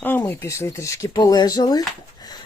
А ми пішли трішки полежали.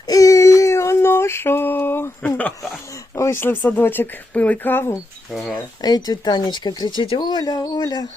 І воно що? Вийшли в садочок, пили каву. Ага. І тють Танечка кричить: Оля, Оля.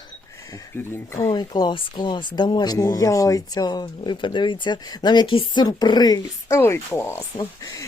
Пірінка. Ой, клас, клас. Домашні Домашні. яйця. Ви подивіться, нам якийсь сюрприз. Ой, класно.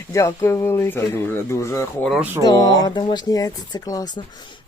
Дякую велике. Це дуже, дуже хорошо. Да, домашні яйця це класно.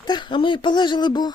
Та, а ми полежали, бо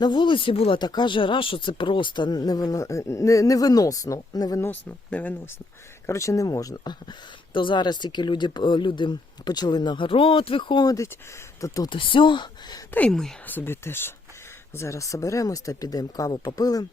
на вулиці була така жара, що це просто невино... невиносно. Невиносно, невиносно. Коротше, не можна. То зараз тільки люди, люди почали на город виходити, то то, то сьо. Та й ми собі теж зараз соберемось та підемо каву попили.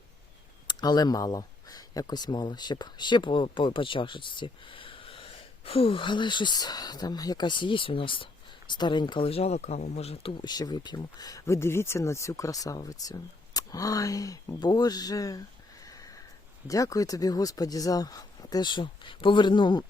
Але мало. Якось мало. Ще, ще по, по, по чашечці. Фу, але щось там якась є у нас старенька лежала кава, може ту ще вип'ємо. Ви дивіться на цю красавицю. Ай, Боже. Дякую тобі, Господі, за те, що повернув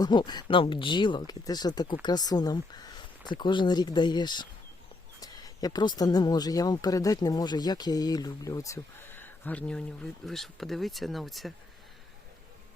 нам бджілок і те, що таку красу нам ти кожен рік даєш. Я просто не можу, я вам передати не можу, як я її люблю, оцю гарнюню. Ви, ви ж подивіться на оце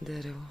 дерево.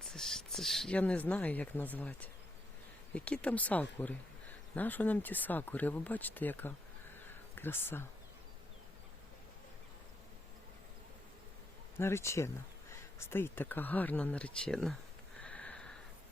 Це ж, це ж я не знаю, як назвати. Які там сакури? Нащо нам ті сакури? Ви бачите, яка краса? Наречена. Стоїть така гарна наречена.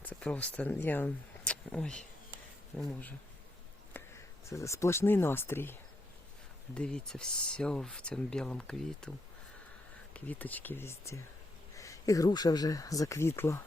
Це просто я. Ой, не можу. Це сплошний настрій. Дивіться, все в цьому білому квіту. Квіточки везде. І груша вже заквітла.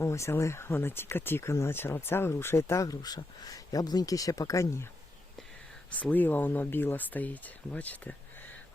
Ось, але вона тільки-тільки почала. Ця груша і та груша. Яблуньки ще поки ні. Слива воно біла стоїть. Бачите?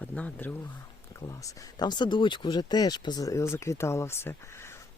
Одна, друга. Клас. Там в садочку вже теж заквітало все.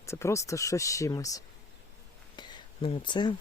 Це просто щось чимось. Ну, це.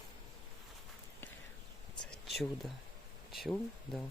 Це чудо. Чудо.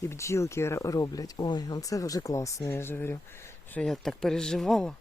І бджілки роблять. Ой, ну це вже класно, я ж говорю. Що я так переживала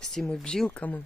з цими бджілками.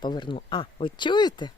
Поверну. А, ви чуєте?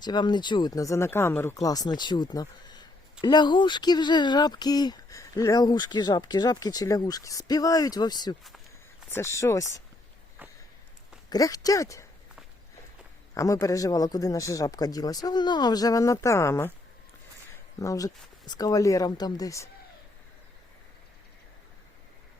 Чи вам не чутно? За на камеру класно чутно. Лягушки вже жабки. Лягушки, жабки, жабки чи лягушки. Співають вовсю. Це щось. Кряхтять. А ми переживали, куди наша жабка ділась. Вона вже вона там. Вона вже з кавалером там десь.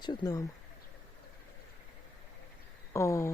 Чудно вам. О,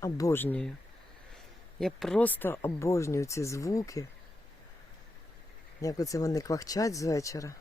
обожнюю. Я просто обожнюю ці звуки. Як оце вони квахчать з вечора.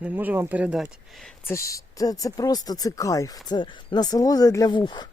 Не можу вам передати. Це ж це, це просто це кайф. Це насолода для вух.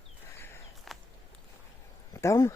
Там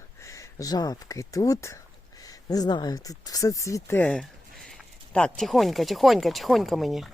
жабки, тут не знаю, тут все цвіте. Так, тихонько, тихонько, тихонько мені.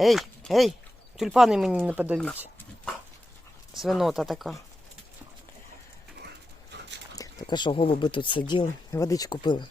Ей, ей, тюльпани мені не подавіть. Свинота така. Так що, голуби тут сиділи, водичку пили.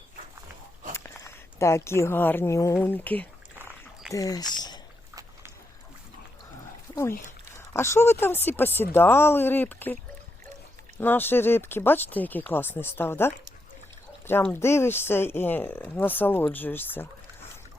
Такі гарнюнькі. Теж. Ой, а що ви там всі посідали, рибки? Наші рибки, бачите, який класний став, так? Да? Прям дивишся і насолоджуєшся.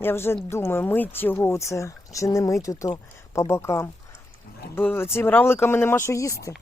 Я вже думаю, мить його оце, чи не мить ото по бокам. Бо цим равликами нема що їсти.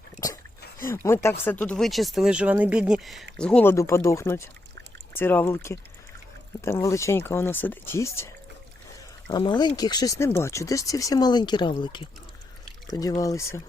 Ми так все тут вичистили, що вони бідні з голоду подохнуть, ці равлики. Там величенька вона сидить, їсть. А маленьких щось не бачу. Де ж ці всі маленькі равлики подівалися?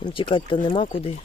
Їм тікати-то нема куди.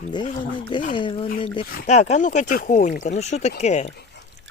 Де вони, де вони, де? Так, а ну-ка тихонько, ну що таке?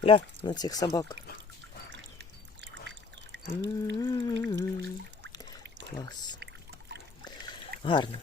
Ля на цих собак. М-м-м. Клас. Гарно.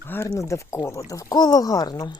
Гарно довкола. Довкола гарно.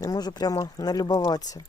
Не можу прямо налюбуватися.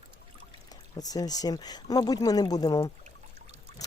Оцим всім. Мабуть, ми не будемо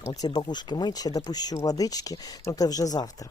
оці бакушки мити, ще допущу водички, ну це вже завтра.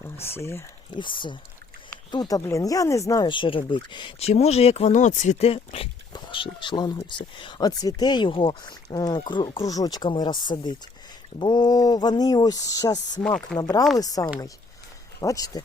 Ось і, і все. Тут, а, блін, я не знаю, що робити. Чи може, як воно положили шлангу і все, оцвіте його кружочками розсадить. Бо вони ось зараз смак набрали самий. Бачите?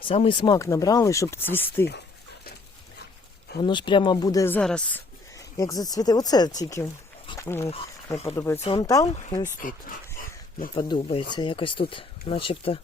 Самий смак набрали, щоб цвісти. Воно ж прямо буде зараз як зацвіте. Оце тільки мені не подобається. Вон там і ось тут. Не подобається. Якось тут начебто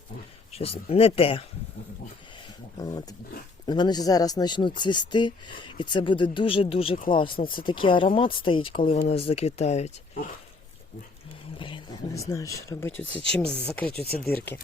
щось не те. От. Вони зараз почнуть цвісти, і це буде дуже-дуже класно. Це такий аромат стоїть, коли вони заквітають. Блін, не знаю, що робити. Оце, чим закрити ці дирки.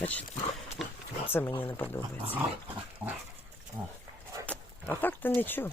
Бачите? Це мені не подобається. А так то нічого.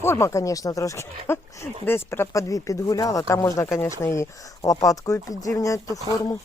Форма, звісно, трошки десь по дві підгуляла. Там можна, звісно, і лопаткою підрівняти ту форму.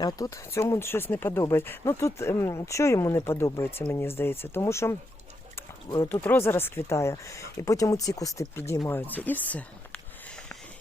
А тут цьому щось не подобається. Ну тут ем, що йому не подобається, мені здається, тому що е, тут роза розквітає, і потім у ці кусти підіймаються, і все.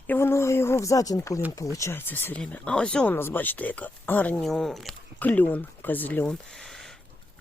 І воно його в затінку він виходить все время. А ось у нас, бачите, яка гарнюня. Кльон, козльон.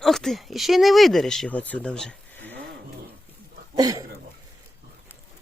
Ах ти, і ще й не видереш його отсюда вже.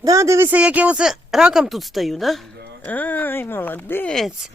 Да, дивися, як я оце раком тут стою, да? Ай, молодець.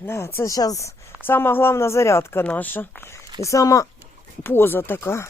Да, це зараз сама головна зарядка наша. І сама поза така.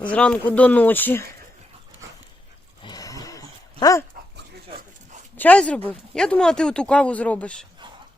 Зранку до ночі. А? Чай зробив? Я думала, ти оту каву зробиш.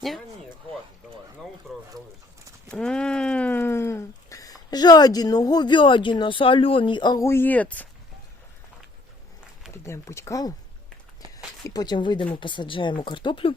Ні? Ні, хватить, давай, на утро залиш. М, Жадіна, говядина, солений огуєць. Підемо пить каву. І потім вийдемо, посаджаємо картоплю.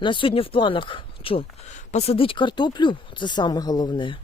У нас сьогодні в планах що? Посадити картоплю це саме головне.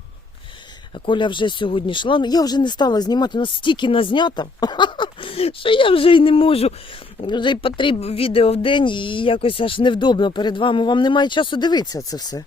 Коля вже сьогодні йшла. Ну, я вже не стала знімати, у нас стільки назнято, що я вже й не можу. Вже й по три відео в день і якось аж невдобно перед вами. Вам немає часу дивитися це все.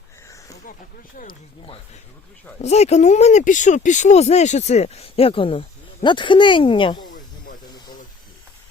Зайка, ну у мене пішло, пішло знаєш, оце, як воно? Натхнення.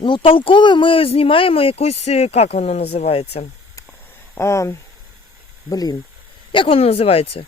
Ну, толкове ми знімаємо якусь, е, як воно називається? А, блін. Як воно називається?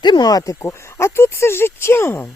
Тематику. А тут це життя.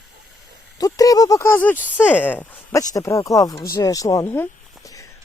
Тут треба показувати все. Бачите, проклав вже шлангу.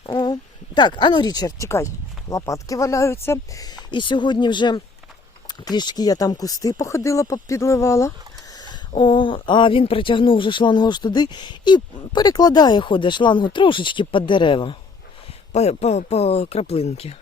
О. Так, ану, Річард, тікай. Лопатки валяються. І сьогодні вже трішки я там кусти походила, підливала. О, а він притягнув вже шлангу аж туди і перекладає ходить шлангу трошечки під дерева. По, по, по краплинки.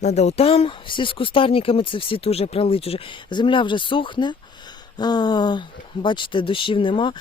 Надо отам всі з кустарниками, це всі теж пролить уже. Земля вже сохне. А, бачите, дощів нема.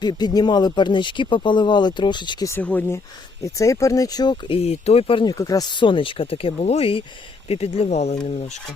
Піднімали парнички, попаливали трошечки сьогодні. І цей парничок, і той парничок. Якраз сонечко таке було і підливали немножко.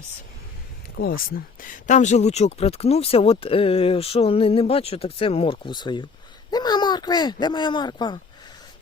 Ось. Класно. Там же лучок проткнувся. От е, що не, не бачу, так це моркву свою. Нема моркви, де моя морква?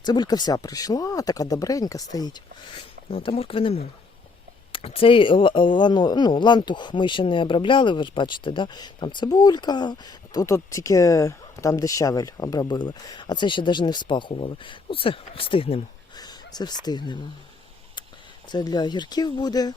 Цибулька вся прийшла, така добренька стоїть. Ну, та моркви нема. Цей лано, ну, лантух ми ще не обробляли, ви ж бачите, да? там цибулька, тут от тільки там де щавель обробили, а це ще навіть не вспахували. Ну, це встигнемо. Це встигнемо. Це для огірків буде,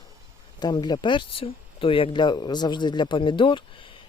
там для перцю, то як для, завжди для помідор.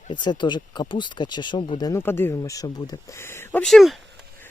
І це теж капустка чи що буде. Ну, подивимось, що буде. В общем,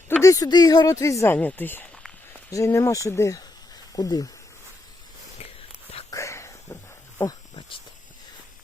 туди-сюди і город весь зайнятий. Вже й нема що де, куди. Так. О, бачите.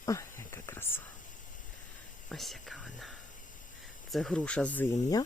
О, яка краса. Ось яка вона. Це груша зимня.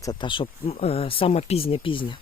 Це та, що е, сама пізня пізня.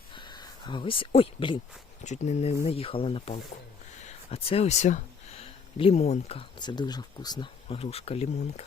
А ось. Ой, блін, чуть не, не наїхала на палку. А це ось о, лімонка. Це дуже вкусна грушка, лімонка.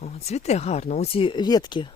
О, цвіте гарно. Оці ветки.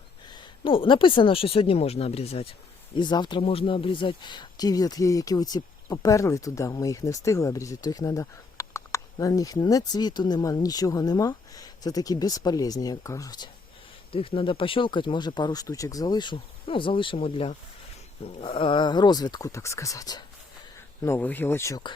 Ну, написано, що сьогодні можна обрізати. І завтра можна обрізати. Ті ветки, які оці поперли туди, ми їх не встигли обрізати, то їх треба. На них не цвіту нема, нічого нема. Це такі безполезні, як кажуть. То їх треба пощелкати, може пару штучок залишу. Ну, залишимо для е, розвитку, так сказати. Нових гілочок.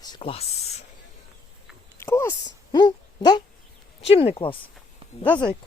Ось клас. Клас. Ну, да? Чим не клас? Да, зайка?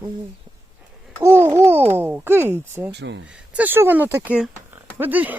Мгм. Ого, киця. Це що воно таке? Ви диві-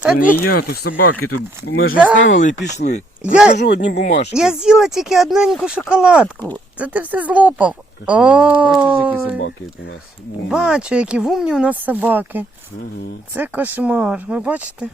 Це не я, то собаки тут. Ми ж Да. оставили і пішли. Я- Я одні бумажки. Я з'їла тільки одненьку шоколадку. Це ти все злопав. Бачиш, які Ой. собаки у нас? умні? Бачу, які вумні у нас собаки. Мгм. Це кошмар. Ви бачите?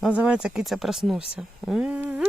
Називається киця проснувся. М.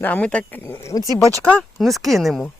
Да, ми так оці бачка не скинемо.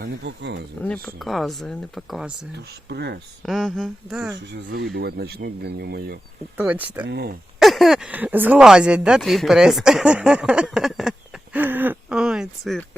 Та не показуй. Не ти показує, не показує. То ж прес. Угу, да, Ти що завидувати начнуть, блін, йо-моє. точно. Ну. Зглазять, да, твій прес? Ой, цирк.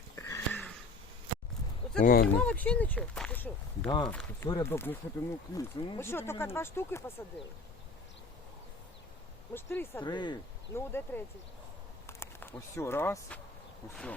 Оце Ладно. нема взагалі нічого? Ти що? Да, все рядок не схопи, ну киць. Ну, Ми що, тільки два штуки посадили? Ми ж три садили. Три. Ну, де третій? Ось все, раз. Ось все.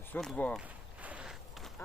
Ось все, два.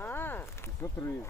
А, все, три.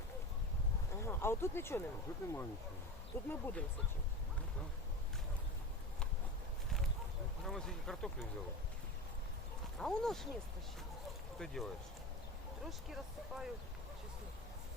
ага. А отут нічого нема. Тут нема нічого. Тут ми будемо садити. Прямо скільки картоплі взяла. А воно ж місто ще. Що ти робиш? Трошки розсипаю чеснок.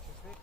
Чесник?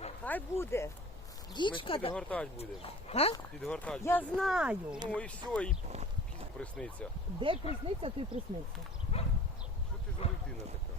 Не. Хай буде. Ми Дічка, да. підгортати будемо. А? Підгортати Я будемо. знаю. Ну і все, і присниться. Де присниться, ти присниться. Що ти за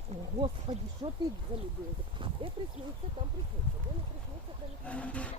Господи, що ти за людина? Де присниться, там присниться. Де не присниться, там не присниться.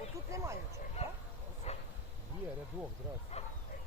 От тут немає нічого, так? Є, рядок, здрасте.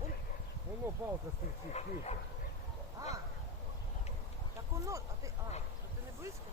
Он- Воно палка стерчить, чуєте? А, так воно, а ти, а, то ти не близько?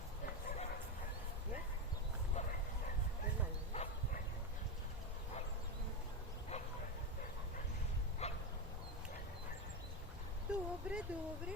Ні? Добре, добре.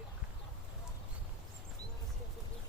Зараз я туди.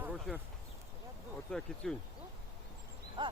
Коротше, оце кицюнь. А.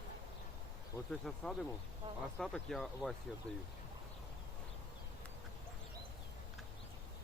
Оце зараз садимо, а остаток я Васі віддаю.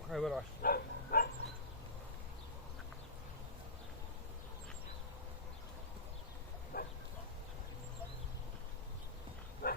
Хай вирощує.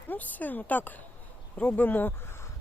Ну все, отак робимо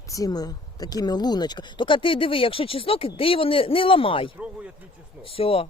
цими такими луночками. Тільки ти диви, якщо чеснок, ти його не, не ламай. Трогу я твій чеснок. Все.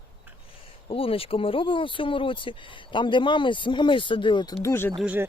Луночку ми робимо в цьому році. Там, де мами з мамою садили, то дуже-дуже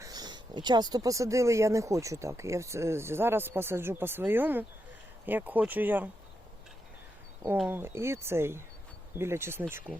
часто посадили. Я не хочу так. Я зараз посаджу по-своєму, як хочу я. О, і цей біля чесночку.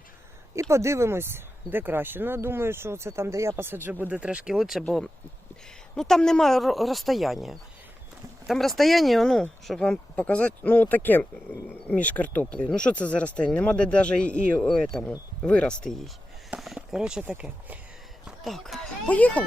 І подивимось, де краще. Ну, я думаю, що це там, де я посаджу, буде трошки лучше, бо ну, там немає ро- розстояння. Там розстояння, ну, щоб вам показати, ну, таке між картоплею. Ну, що це за розстояння? Нема де навіть і, і е, вирости їй. Коротше, таке. Так, поїхали.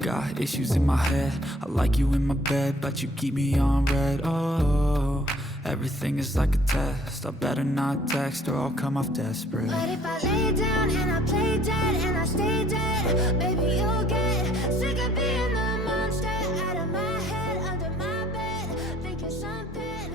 I got issues in my head. I like you in my bed, but you keep me on red. Oh, everything is like a test. I better not text or I'll come off desperate. But if I lay down and I play dead and I stay dead, maybe you'll get sick of being the monster out of my head, under my bed. Think you're something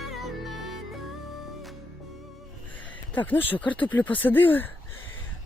out of my night. Так, ну що, картоплю посадили.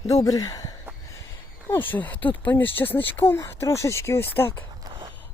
Добре. Ну що, тут поміж чесночком трошечки ось так.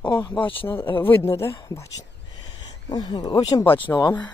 О, бачно, е, видно, да? Бачно. Ну, в общем, бачно вам.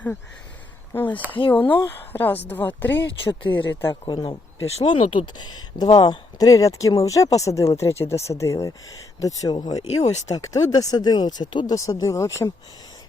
Ось. І воно, раз, два, три, чотири. Так воно пішло. Ну тут два, три рядки ми вже посадили, третій досадили до цього. І ось так. Тут досадили, це тут досадили. В общем,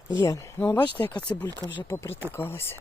є. Ну, бачите, яка цибулька вже попритикалася.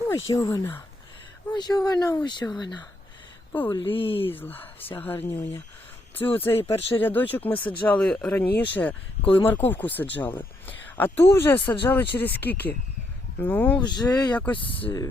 Ось вона. Ось вона, ось вона. Полізла вся гарнюня. Цю цей перший рядочок ми саджали раніше, коли морковку саджали. А ту вже саджали через скільки? Ну, вже якось е,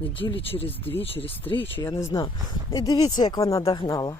неділі через дві, через три, чи я не знаю. І дивіться, як вона догнала.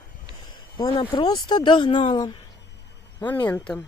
Вона просто догнала моментом.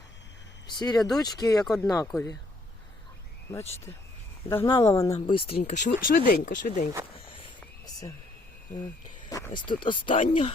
Всі рядочки як однакові. Бачите? Догнала вона бистренько, шви- швиденько, швиденько. Все. Ось тут остання.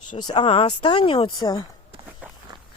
Щось. А, остання оця.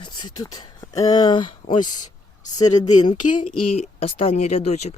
Це тут е, ось серединки і останній рядочок.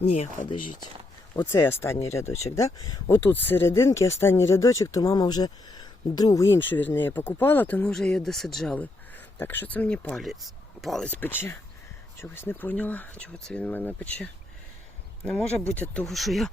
Ні, подождіть. Оцей останній рядочок, да? Отут серединки останній рядочок, то мама вже другу іншу, вірніше, покупала, то ми вже її досаджали. Так, що це мені палець? Палець пече. Чогось не поняла, чого це він в мене пече. Не може бути від того, що я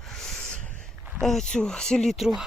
е, цю селітру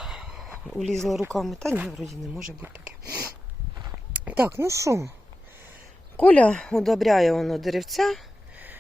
улізла руками. Та ні, вроді не може бути таке. Так, ну що? Коля удобряє воно деревця.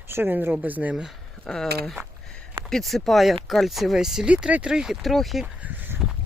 Що він робить з ними? Е, підсипає кальцієвої селітри трохи-.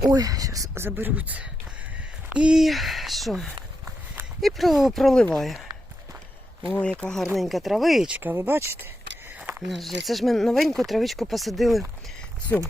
Ой, зараз заберу це. І що? І проливає. О, яка гарненька травичка, ви бачите? У нас же- Це ж ми новеньку травичку посадили цю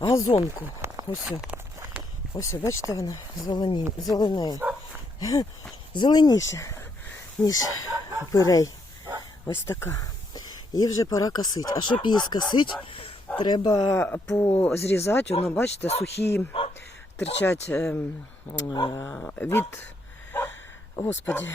газонку. Ось. Ось, бачите, вона зелені, зеленеє. Зеленіше, ніж пирей. Ось така. Її вже пора косити. А щоб її скосити, треба позрізати, воно, бачите, сухі терчать ем, е, від, господі,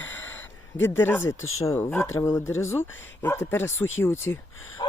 від дерези, то що витравили дерезу, і тепер сухі оці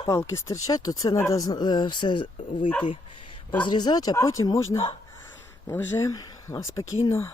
палки стирчать, то це треба все вийти позрізати, а потім можна вже спокійно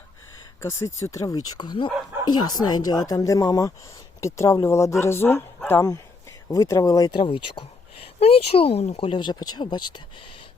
косити цю травичку. Ну, ясне діло, там, де мама підтравлювала дерезу, там витравила і травичку. Ну нічого, ну Коля вже почав, бачите.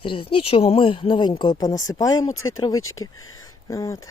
зрізати. Нічого, ми новенькою понасипаємо цієї травички. От.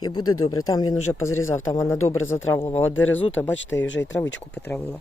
І буде добре. Там він вже позрізав, там вона добре затравлювала дерезу, то бачите, і вже і травичку потравила.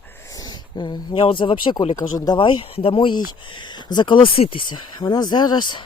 Я от взагалі Колі кажу, давай дамо їй заколоситися. Вона зараз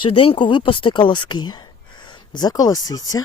швиденько випасте колоски, заколоситься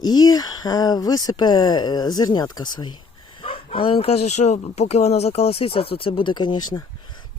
і е, висипе е, зернятка свої. Але він каже, що поки вона заколоситься, то це буде, звісно,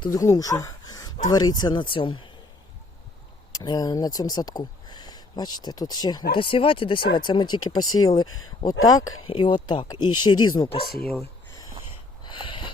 тут глум, що твориться на цьому, е, на цьому садку. Бачите, тут ще досівати і досівати. Це ми тільки посіяли отак і отак. І ще різну посіяли.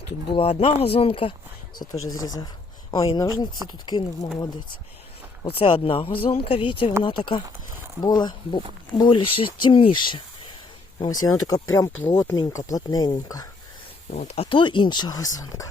Тут була одна газонка, це теж зрізав. Ой, ножниці тут кинув, молодець. Оце одна газонка, бачите, вона така була більше темніша. Ось вона така прям плотненька, плотненька. От. А то інша газонка.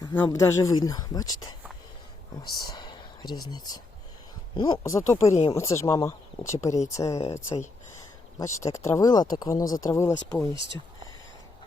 Вона навіть видно, бачите? Ось різниця. Ну, зато періємо. Це ж мама чи перій, це цей. Бачите, як травила, так воно затравилось повністю.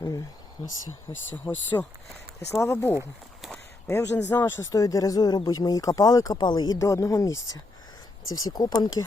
М, Ось, ось, ось. І слава Богу. Я вже не знала, що з тою дерезою робити. Ми її копали, копали і до одного місця. Ці всі копанки.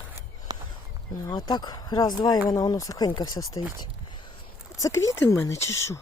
Ну, А так, раз, два, і вона воно сухенька вся стоїть. Це квіти в мене чи що?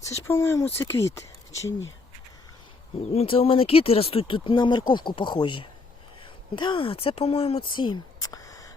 Це ж, по-моєму, це квіти, чи ні? Ну, це у мене квіти ростуть, тут на морковку похожі. Да, це, по-моєму, ці.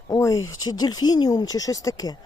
Ой, чи дельфініум, чи щось таке.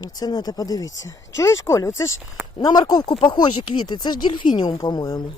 Ну, це треба подивитися. Чуєш, Колю, це ж на морковку похожі квіти, це ж дельфініум, по-моєму.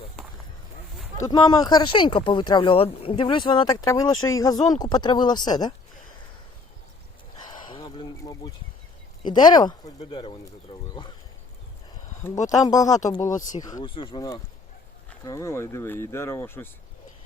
Тут мама хорошенько повитравлювала. Дивлюсь, вона так травила, що і газонку потравила все, да? Вона, блін, мабуть, І дерево? хоч би дерево не затравила. Бо там багато було цих. Ось ж вона травила і диви, і дерево щось.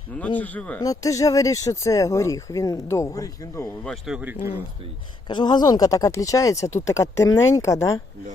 Ну наче живе. Ну ти ж говориш, що це горіх, він довго. Горіх він довгий, бач, той горіх теж стоїть. Кажу, газонка так відрізняється, тут така темненька, да? Да.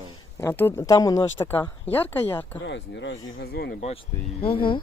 а тут там воно ж така ярка-ярка. Разні, разні газони, бачите, і Угу.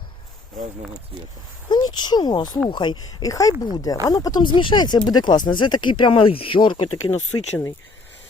Разного цвіту. Ну нічого, слухай, і хай буде. Воно потім змішається і буде класно. Це такий прямо ярко, такий насичений.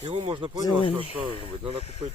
Його можна поняла, що, що робити? Треба купити.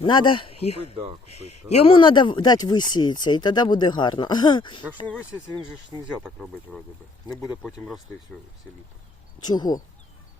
Надо, Купити, да, купити. йому треба дати висіятися, і тоді буде гарно. Якщо не висіється, він же ж не можна так робити, вроді би. Не буде потім рости все, все літо. Чого?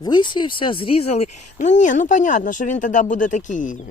Висіявся, зрізали. Ну ні, ну понятно, що він тоді буде такий.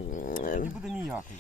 Не буде ніякий.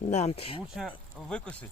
Да. Лучше викосити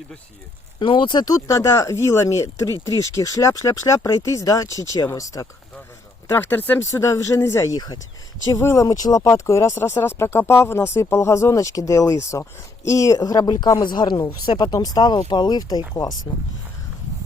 і досіяти. Ну оце тут треба вілами трі- трішки шляп-шляп-шляп пройтись, да? чи чимось так. Да, да, Тракторцем сюди вже не можна їхати. Чи вилами, чи лопаткою раз, раз, раз прокопав, насипав газоночки, де лисо, і грабельками згарнув. Все потім ставив, полив та й класно.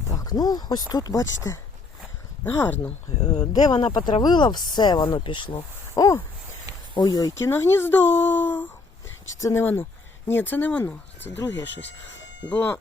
Так, ну ось тут, бачите, гарно. Е, Де вона потравила, все воно пішло. О! Ой-ой, кіногніздо. Чи це не воно? Ні, це не воно, це друге щось. Бо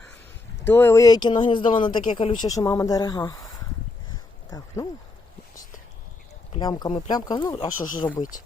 то ой-ой, кіногніздо, воно таке колюче, що мама дорога. Так, ну, бачите. Плямками, плямками. Ну, а що ж робити?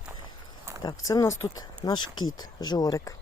Так, це в нас тут наш кіт, Жорик.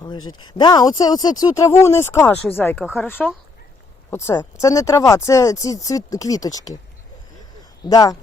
Лежить. Да, оце, оце цю траву не скашуй, зайка, хорошо? Оце. Це не трава, це ці цвіт, квіточки. Да.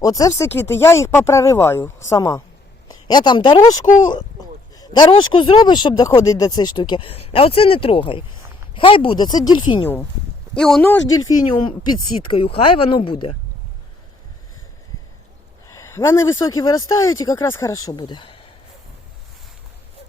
Оце все квіти, я їх попрориваю сама. Я там дорожку, дорожку зроблю, щоб доходити до цієї штуки. А оце не трогай. Хай буде, це дельфініум. І воно ж дельфініум під сіткою, хай воно буде. Вони високі виростають і якраз хорошо буде.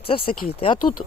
Це все квіти. А тут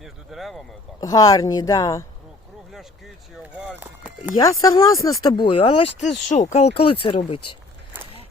Між деревами отак. гарні, да. Кругляшки чи овальчики. Я согласна з тобою, але ж ти що, коли це робить?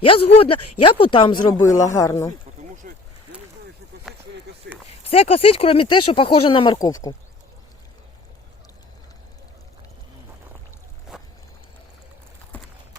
Я згодна. Я б там зробила гарно. Тому що я не знаю, що косить, що не косить. Все косить, крім те, що похоже на морковку.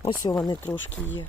Ось вони трошки є.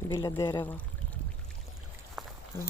Біля дерева.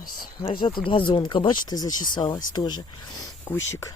Ось. Ось тут газонка, бачите, зачесалась теж. Кущик.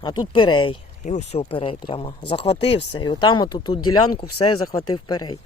А тут перей. І ось перей прямо. Захватив все. І отам отут тут ділянку все захватив перей.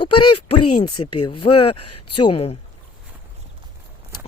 Ну, перей, в принципі, в цьому.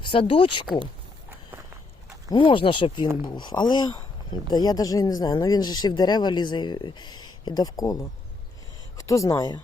В садочку можна, щоб він був, але я навіть не знаю. Ну він же і в дерева лізе і, і довкола. Хто знає.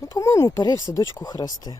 Ну, по-моєму, перей в садочку храсте.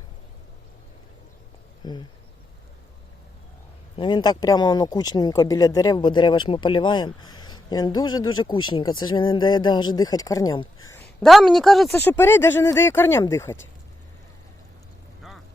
Ну, він так прямо воно кучненько біля дерев, бо дерева ж ми поліваємо. Він дуже-дуже кучненько. Це ж він не дає навіть дихати корням. Да, мені кажеться, що перей навіть не дає корням дихати.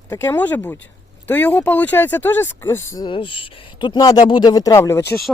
Таке може бути? То його, виходить, теж ск- с- ш- тут треба буде витравлювати, чи що?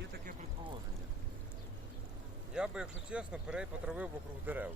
Є таке предположення. Я би, якщо чесно, перей потравив вокруг дерев.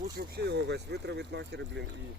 Лучше взагалі його весь витравити нахер, блін, і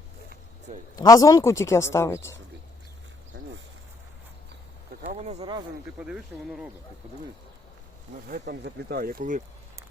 цей. Газонку тільки оставити. Собі. Конечно. Така воно зараза, ну ти подивись, що воно робить. Ти подивись. Воно ж геть там заплітає. Я коли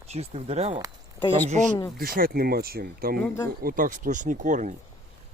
чистив дерева, Та я там ж же ж дишати нема чим. Там Ну, да. отак сплошні корні.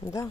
Да.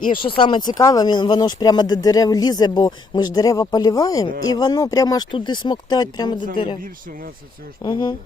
І що саме цікаве, він, воно ж прямо до дерев лізе, бо ми ж дерева поліваємо, Да. і воно прямо аж туди смоктать, прямо до дерев. більше в нас цього ж Мгм.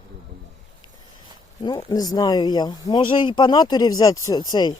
Ну, не знаю я. Може і по натурі взяти цю- цей.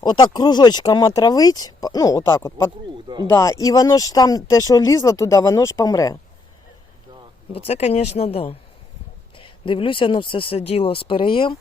Отак кружочком отравить. по- Ну, отак от. Вокруг, да. Да. І воно ж там, те, що лізло туди, воно ж помре. Да. Бо це, звісно, да. Дивлюся на все це діло з переєм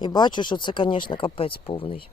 і бачу, що це, звісно, капець повний.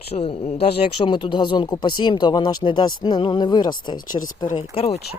Що, навіть якщо ми тут газонку посіємо, то вона ж не дасть, ну, ну, не виросте через перей. Коротше.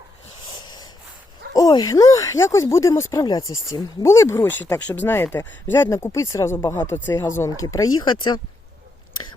Ой, ну якось будемо справлятися з цим. Були б гроші, так, щоб, знаєте, взяти, накупити сразу багато цієї газонки, проїхатися.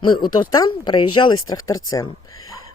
Ми ото там проїжджали з тракторцем.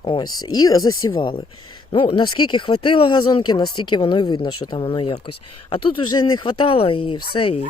Ось, і засівали. Ну, наскільки хватило газонки, настільки воно і видно, що там воно якось. А тут вже не хватало і все. І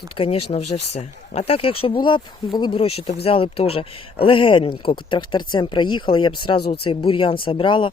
тут, звісно, вже все. А так, якщо була б, були б гроші, то взяли б теж легенько тракторцем проїхали, я б сразу цей бур'ян собрала.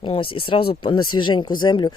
Ось, і сразу б на свіженьку землю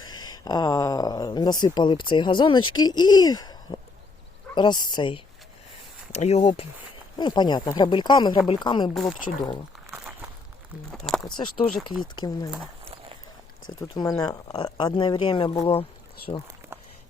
а, насипали б ці газоночки і раз цей. Його б, ну, понятно, грабельками, грабельками було б чудово. Так, оце ж теж квітки в мене. Це тут у мене одне время було, що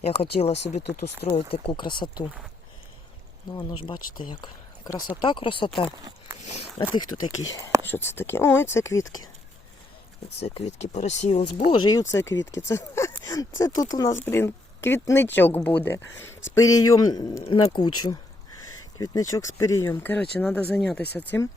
я хотіла собі тут устроїти таку красоту. Ну, воно ж бачите, як красота, красота. А ти хто такий? Що це таке? Ой, це квітки. Це квітки поросілись. Боже, і оце квітки. Це, це тут у нас, блін, квітничок буде. З перійом на кучу. Квітничок з перійом. Коротше, треба зайнятися цим.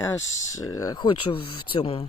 Я ж е, хочу в цьому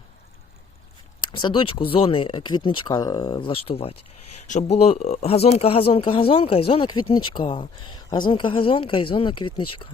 в садочку зони квітничка е, влаштувати. Щоб було е, газонка, газонка, газонка і зона квітничка. Газонка, газонка і зона квітничка.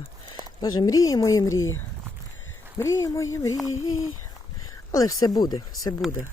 Боже, мрії мої мрії. Мрії мої мрії. Але все буде, все буде.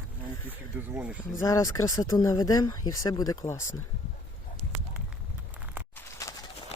Ну. Зараз красоту наведемо і все буде класно.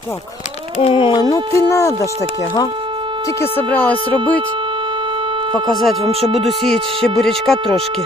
Так. Ой, ну ти надо ж таке, га? Тільки собралась робити, показати вам, що буду сіяти ще бурячка трошки.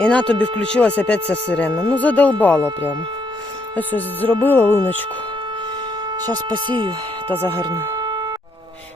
І на тобі включилась опять ця сирена. Ну задолбала прямо. Ось ось зробила луночку. Зараз посію та загорну.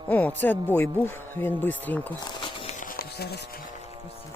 О, це отбой був, він бистренько. Зараз посію.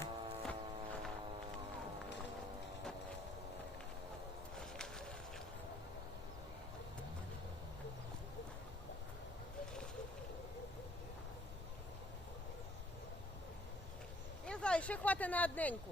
Не знаю, ще хватить на одненьку.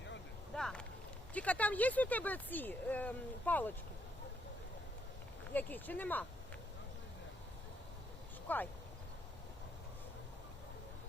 Ще один? Да. Тільки там є у тебе ці ем, палочки? Які? Чи нема? Шукай.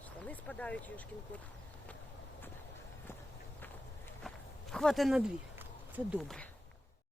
Штани спадають, Юшкін кот. Хватить на дві. Це добре.